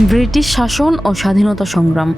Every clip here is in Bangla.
ব্রিটিশ শাসন ও স্বাধীনতা সংগ্রাম।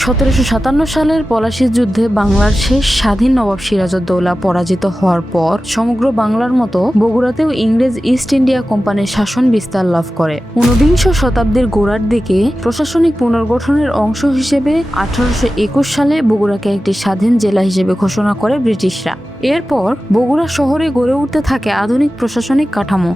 সতেরোশো সাতান্ন সালের পলাশির যুদ্ধে বাংলার শেষ স্বাধীন নবাব সিরাজউদ্দৌলা পরাজিত হওয়ার পর সমগ্র বাংলার মতো বগুড়াতেও ইংরেজ ইস্ট ইন্ডিয়া কোম্পানির শাসন বিস্তার লাভ করে। ঊনবিংশ শতাব্দীর গোড়ার দিকে প্রশাসনিক পুনর্গঠনের অংশ হিসেবে আঠারোশো একুশ সালে বগুড়াকে একটি স্বাধীন জেলা হিসেবে ঘোষণা করে ব্রিটিশরা। এরপর বগুড়া শহরে গড়ে উঠতে থাকে আধুনিক প্রশাসনিক কাঠামো।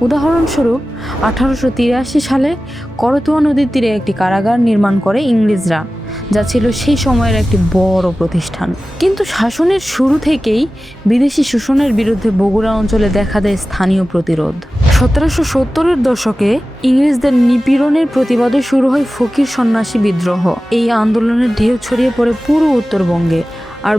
উদাহরণস্বরূপ, আঠারোশো তিরাশি সালে করতোয়া নদীর তীরে একটি কারাগার নির্মাণ করে ইংরেজরা। যা ছিল সেই সময়ের একটি বড় প্রতিষ্ঠান। কিন্তু শাসনের শুরু থেকেই বিদেশি শোষণের বিরুদ্ধে বগুড়া অঞ্চলে দেখা দেয় স্থানীয় প্রতিরোধ। সতেরোশো সত্তরের দশকে ইংরেজদের নিপীড়নের প্রতিবাদে শুরু হয় ফকির সন্ন্যাসী বিদ্রোহ। এই আন্দোলনের ঢেউ ছড়িয়ে পড়ে পুরো উত্তরবঙ্গে। আর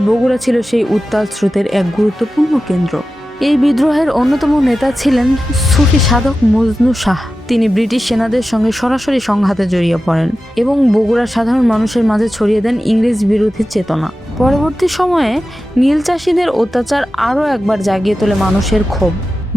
বগুড়া ছিল সেই উত্তাল স্রোতের এক গুরুত্বপূর্ণ কেন্দ্র। এই বিদ্রোহের অন্যতম নেতা ছিলেন সুফি সাধক মজনু শাহ। তিনি ব্রিটিশ সেনাদের সঙ্গে সরাসরি সংঘাতে জড়িয়ে পড়েন এবং বগুড়ার সাধারণ মানুষের মাঝে ছড়িয়ে দেন ইংরেজ বিরোধী চেতনা। পরবর্তী সময়ে নীল চাষিদের অত্যাচার আরও একবার জাগিয়ে তোলে মানুষের ক্ষোভ।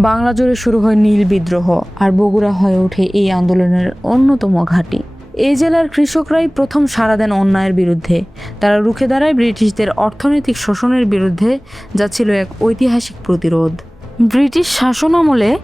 বাংলা জুড়ে শুরু হয় নীল বিদ্রোহ আর বগুড়া হয়ে ওঠে এই আন্দোলনের অন্যতম ঘাঁটি। এই জেলার কৃষকরাই প্রথম সারা দেন অন্যায়ের বিরুদ্ধে। তারা রুখে দাঁড়ায় ব্রিটিশদের অর্থনৈতিক শোষণের বিরুদ্ধে, যা ছিল এক ঐতিহাসিক প্রতিরোধ। ব্রিটিশ শাসন আমলে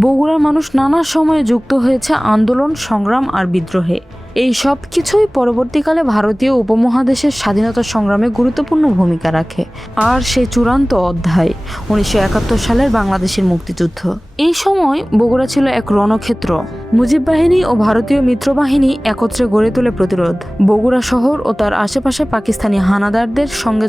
বগুড়ার মানুষ নানা সময়ে যুক্ত হয়েছে আন্দোলন, সংগ্রাম আর বিদ্রোহে। এই সব কিছুই পরবর্তীকালে ভারতীয় উপমহাদেশের স্বাধীনতা সংগ্রামে গুরুত্বপূর্ণ ভূমিকা রাখে। আর সে চূড়ান্ত অধ্যায়, উনিশশো একাত্তর সালের বাংলাদেশের মুক্তিযুদ্ধ। এই সময় বগুড়া ছিল এক রণক্ষেত্র। মুজিব বাহিনী ও ভারতীয় মিত্রবাহিনী একত্রে গড়ে তোলে প্রতিরোধ। বগুড়া শহর ও তার আশেপাশে পাকিস্তানি হানাদারদের সঙ্গে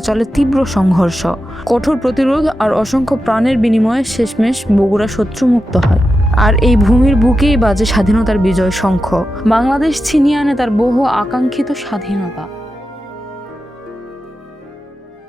চলে তীব্র সংঘর্ষ। কঠোর প্রতিরোধ আর অসংখ্য প্রাণের বিনিময়ে শেষমেশ বগুড়া শত্রুমুক্ত হয়। আর এই ভূমির বুকেই বাজে স্বাধীনতার বিজয় শঙ্খ। বাংলাদেশ ছিনিয়ে আনে তার বহু আকাঙ্ক্ষিত স্বাধীনতা।